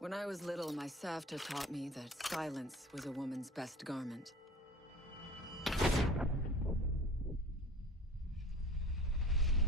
When I was little, my Savta taught me that silence was a woman's best garment.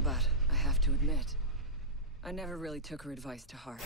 But I have to admit, I never really took her advice to heart.